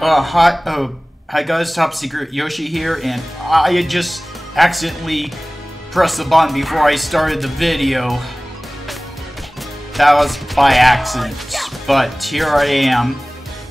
Uh, hi, uh, hi guys, Top Secret Yoshi here, and I just accidentally pressed the button before I started the video. That was by accident, but here I am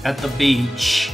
at the beach.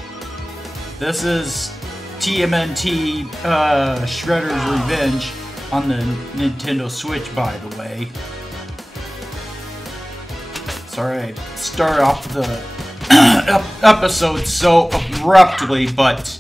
This is TMNT uh, Shredder's Revenge on the Nintendo Switch, by the way. Sorry, I start off the episode so abruptly, but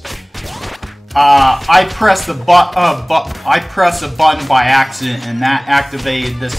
uh, I pressed the but uh, but I pressed a button by accident, and that activated this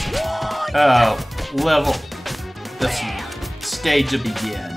uh, level, this stage to begin.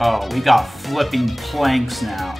oh, we got flipping planks now.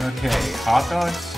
Okay, hot dogs?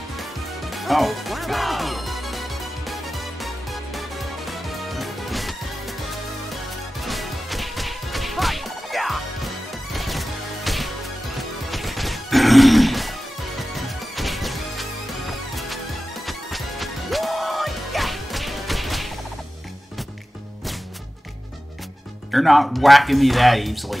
Not whacking me that easily.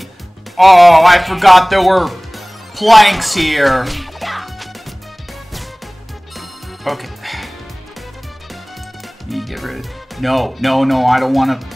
Oh, I forgot there were planks here. Okay. You get rid of... No, no, no, I don't want to...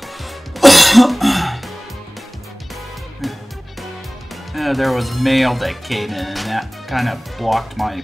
uh, there was mail that came in and that kind of blocked my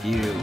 view.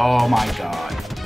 Oh my god.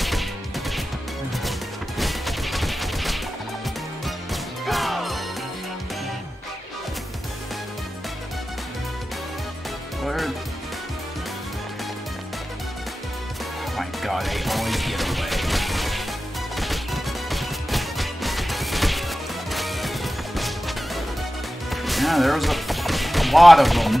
Yeah, there was a, a lot of them.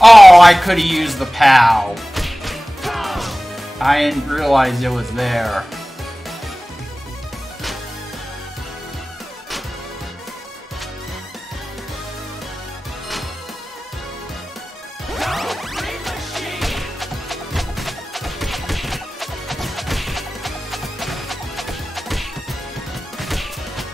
Oh, I could have used the POW. I didn't realize it was there.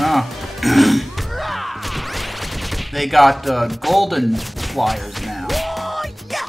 Oh. they got uh, golden flyers now.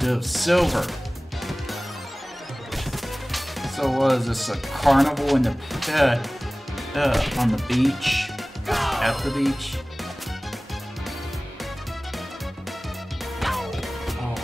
Of silver. So was this a carnival in the uh, uh, on the beach? At the beach? Oh.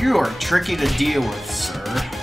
You are tricky to deal with, sir.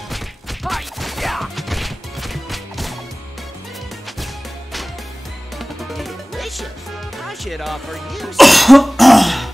Should offer you.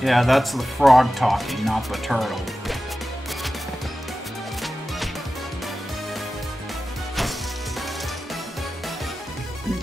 Yeah, that's the frog talking, not the turtle.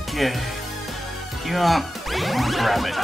Okay. You uh, want to grab it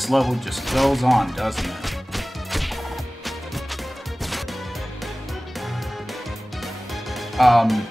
this level just goes on, doesn't it? Um,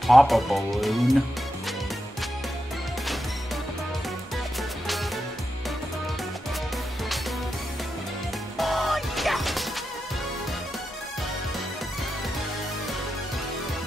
pop a balloon.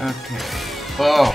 Okay. Oh.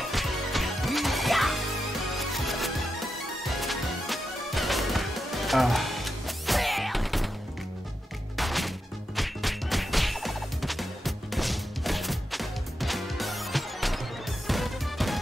Uh.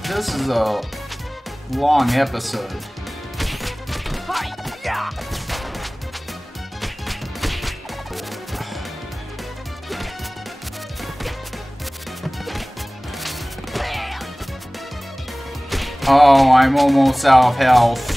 This is a long episode. Oh, I'm almost out of health.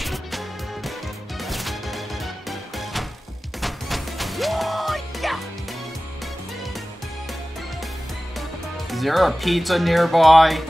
Is there a pizza nearby?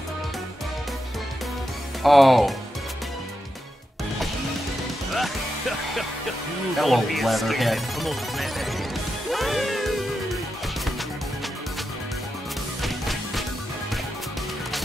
Oh. Hello, Leatherhead.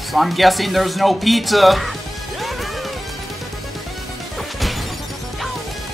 So I'm guessing there's no pizza.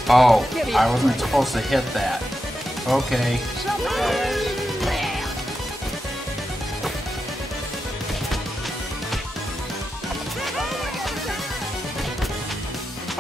Oh, I wasn't supposed to hit that. Okay.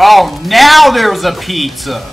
Oh, now there's a pizza!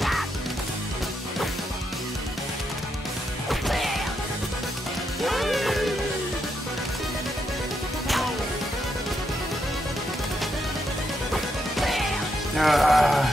Uh,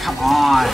come on.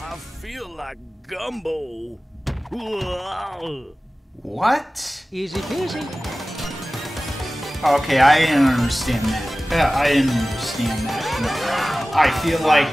I feel like gumbo. What? Easy peasy. Okay, I didn't understand that. Yeah, I didn't understand that. I feel like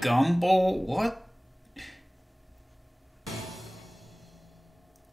Gumball. What?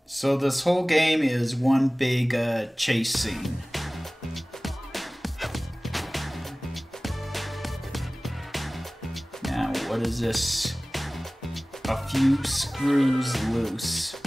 So this whole game is one big uh, chase scene. Now, what is this? A few screws loose.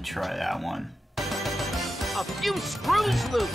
And try that one. A few screws loose.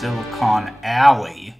Silicon Alley.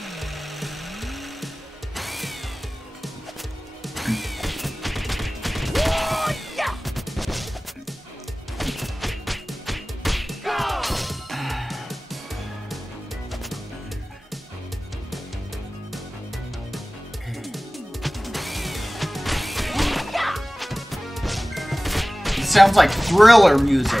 Sounds like thriller music.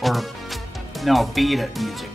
Or, no, beat it music.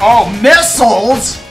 Oh, missiles!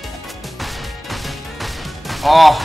Oh.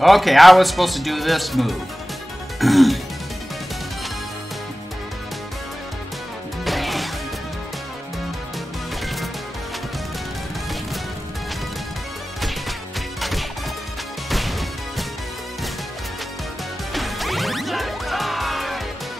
Okay, I was supposed to do this move.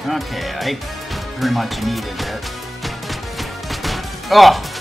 Okay, I pretty much needed it. Oh!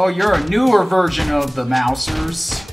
Oh, you're a newer version of the Mousers.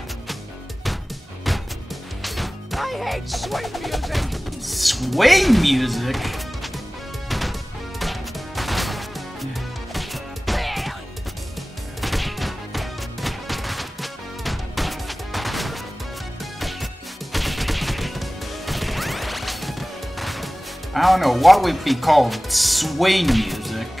I don't know what would be called swing music.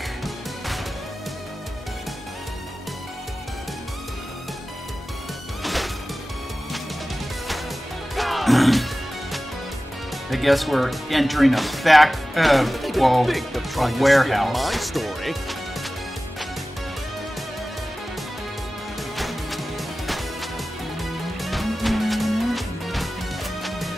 I guess we're entering a fact, uh, well, Big to try a warehouse. My story.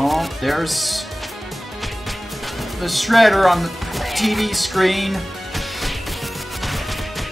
Oh, there's the shredder on the TV screen.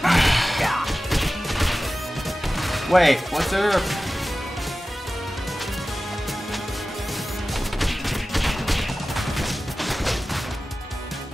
Wait, was there a...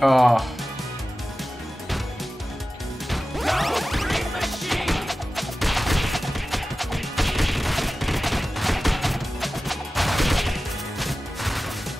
Oh.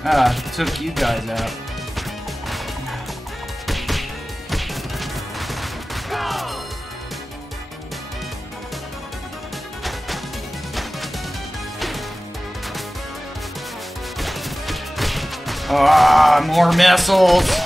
Ah, took you guys out. Ah, more missiles!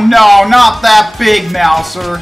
No, not that big Mouser!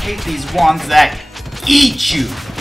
hate these ones that eat you!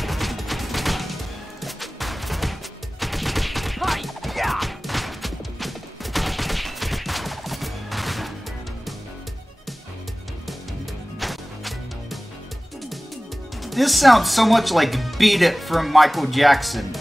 This sounds so much like Beat It from Michael Jackson.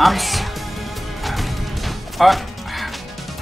I'm. S I,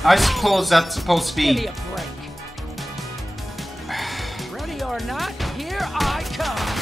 I suppose that's supposed to Give me be. a break. Ready or not, here I come.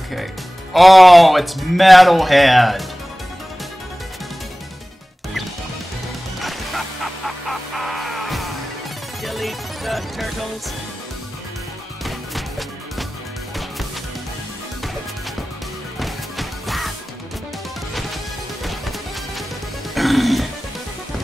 Okay. Oh, it's Metalhead.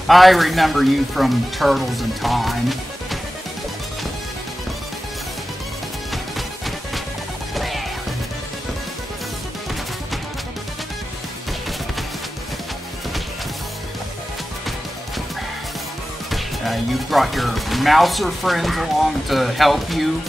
I remember you from Turtles in Time. You brought your Mouser friends along to help you.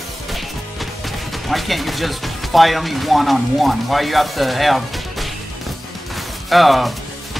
Why can't you just fight me one on one? Why you have to have uh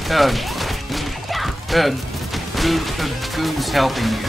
uh uh, uh goons helping you?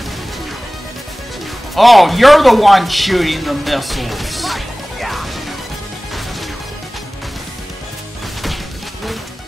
Oh, you're the one shooting the missiles.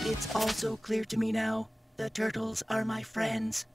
It's also clear to me now. The turtles are my friends.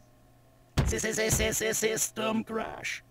System crash.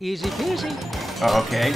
Easy peasy. Oh, okay.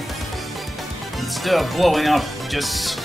Instead of blowing up, just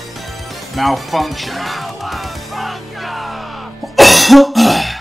malfunction.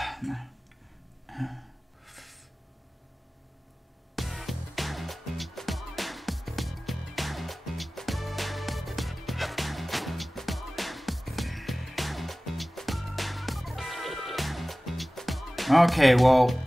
Okay, well,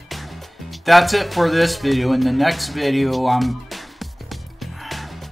that's it for this video. In the next video, I'm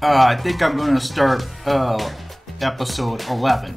uh, I think I'm going to start uh, episode 11.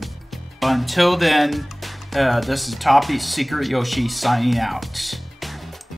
But until then, uh, this is Toppy Secret Yoshi signing out.